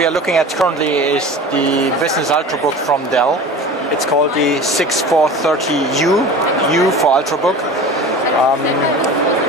we are looking at currently is the Business Ultrabook from Dell. It's called the 6430U, U for Ultrabook. Um,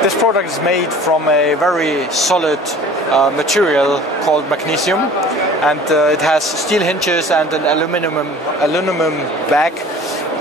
this product is made from a very solid uh, material called magnesium, and uh, it has steel hinges and an aluminum aluminum back,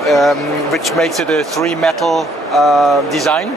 um, which makes it a three metal uh, design.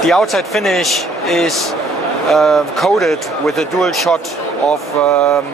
The outside finish is uh, coated with a dual shot of um,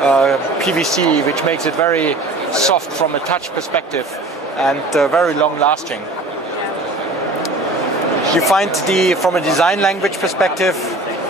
uh, PVC, which makes it very soft from a touch perspective and uh, very long lasting. You find the, from a design language perspective,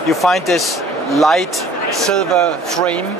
you find this light silver frame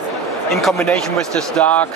in combination with this dark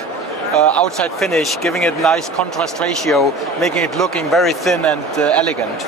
uh, outside finish, giving it a nice contrast ratio, making it looking very thin and uh, elegant.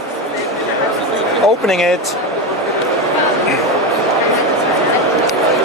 Opening it,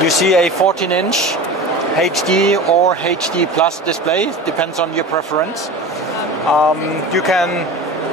you see a 14 inch HD or HD plus display, depends on your preference. Um, you can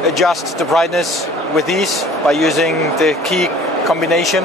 adjust the brightness with these by using the key combination.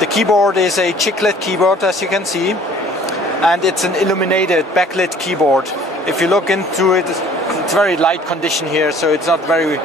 The keyboard is a chiclet keyboard as you can see and it's an illuminated backlit keyboard. If you look into it, it's very light condition here so it's not very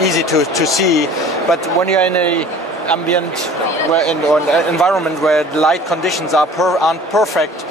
easy to, to see but when you're in a ambient where in, or an environment where the light conditions are per, aren't perfect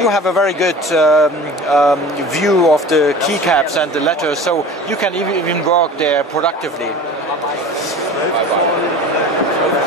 you have a very good um, um, view of the keycaps and the letters, so you can even work there productively.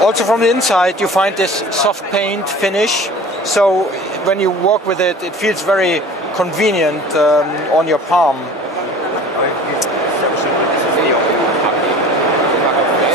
Also from the inside you find this soft paint finish, so when you work with it, it feels very convenient um, on your palm.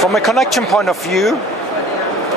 From a connection point of view,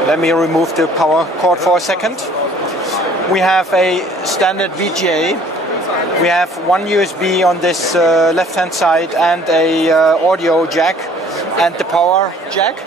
let me remove the power cord for a second we have a standard VGA. We have one USB on this uh, left hand side and a uh, audio jack and the power jack.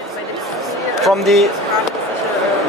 From the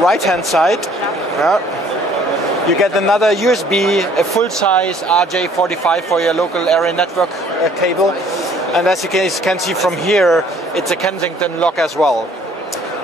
right hand side, yeah, you get another USB, a full size RJ45 for your local area network uh, cable. And as you can see from here, it's a Kensington lock as well.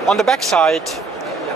On the back side,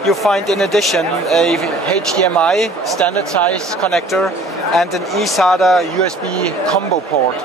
you find in addition a HDMI standard size connector and an eSATA USB combo port,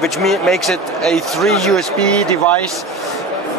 which makes it a three USB device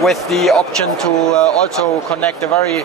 with the option to uh, also connect a very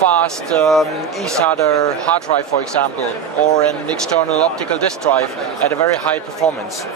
fast um, eSATA hard drive, for example, or an external optical disk drive at a very high performance.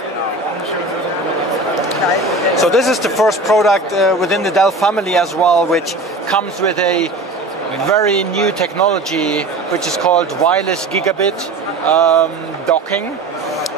So this is the first product uh, within the Dell family as well, which comes with a very new technology which is called wireless gigabit um, docking.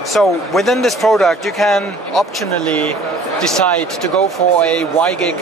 So within this product, you can optionally decide to go for a WiGig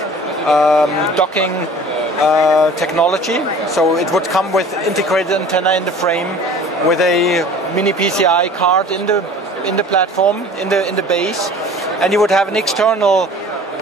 um, docking uh, technology. So it would come with integrated antenna in the frame, with a mini PCI card in the in the platform, in the in the base, and you would have an external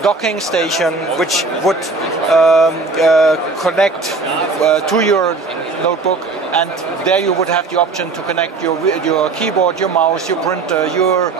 docking station which would um, uh, connect uh, to your notebook and there you would have the option to connect your your keyboard, your mouse, your printer, your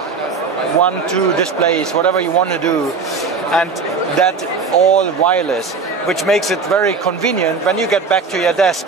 one two displays, whatever you want to do, and that all wireless, which makes it very convenient when you get back to your desk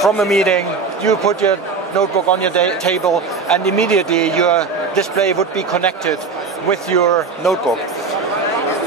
from a meeting. You put your notebook on your table, and immediately your display would be connected with your notebook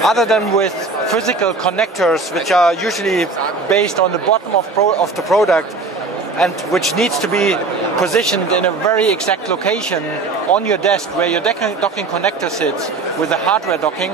other than with physical connectors, which are usually based on the bottom of, of the product and which needs to be positioned in a very exact location on your desk where your docking connector sits with the hardware docking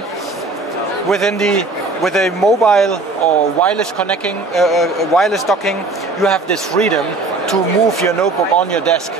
within the with a mobile or wireless connecting uh, uh wireless docking you have this freedom to move your notebook on your desk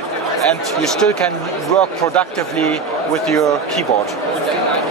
and you still can work productively with your keyboard.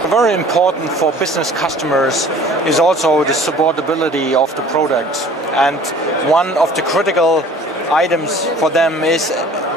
Very important for business customers is also the supportability of the product. And one of the critical items for them is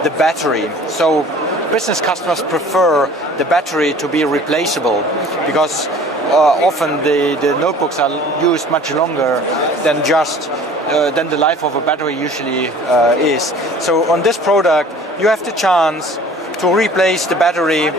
the battery. So business customers prefer the battery to be replaceable because uh, often the, the notebooks are used much longer than just uh, than the life of a battery usually uh, is. So on this product, you have the chance to replace the battery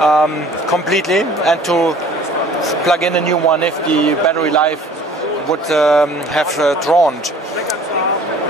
um, completely and to plug in a new one if the battery life would um, have uh, drawn.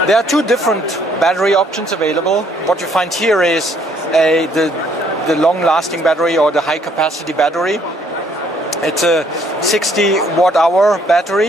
There are two different battery options available. What you find here is a, the, the long-lasting battery or the high-capacity battery. It's a 60 watt hour battery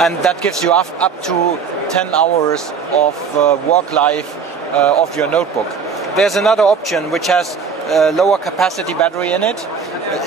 and that gives you up, up to 10 hours of uh, work life uh, of your notebook. There's another option which has lower capacity battery in it.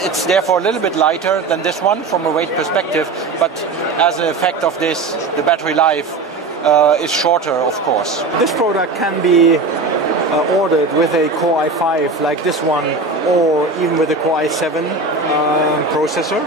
It's therefore a little bit lighter than this one from a weight perspective, but as an effect of this, the battery life uh, is shorter, of course. This product can be uh, ordered with a Core i5 like this one, or even with a Core i7 uh, processor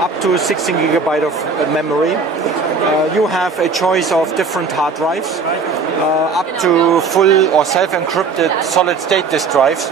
up to 16 gigabyte of uh, memory. Uh, you have a choice of different hard drives, uh, up to full or self-encrypted solid-state disk drives.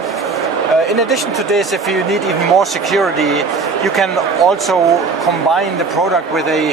Uh, in addition to this, if you need even more security, you can also combine the product with a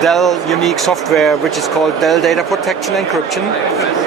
Dell unique software which is called Dell Data Protection Encryption,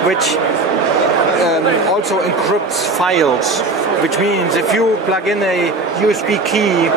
which um, also encrypts files, which means if you plug in a USB key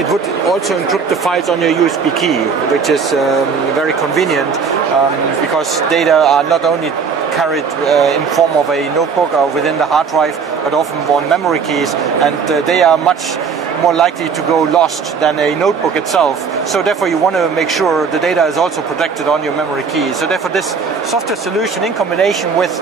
it would also encrypt the files on your USB key, which is um, very convenient um, because data are not only carried uh, in form of a notebook or within the hard drive, but often on memory keys, and uh, they are much more likely to go lost than a notebook itself. So therefore you want to make sure the data is also protected on your memory keys. So therefore this software solution in combination with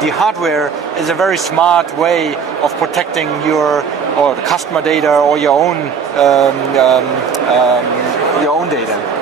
the hardware is a very smart way of protecting your or the customer data or your own um, um, um your own data.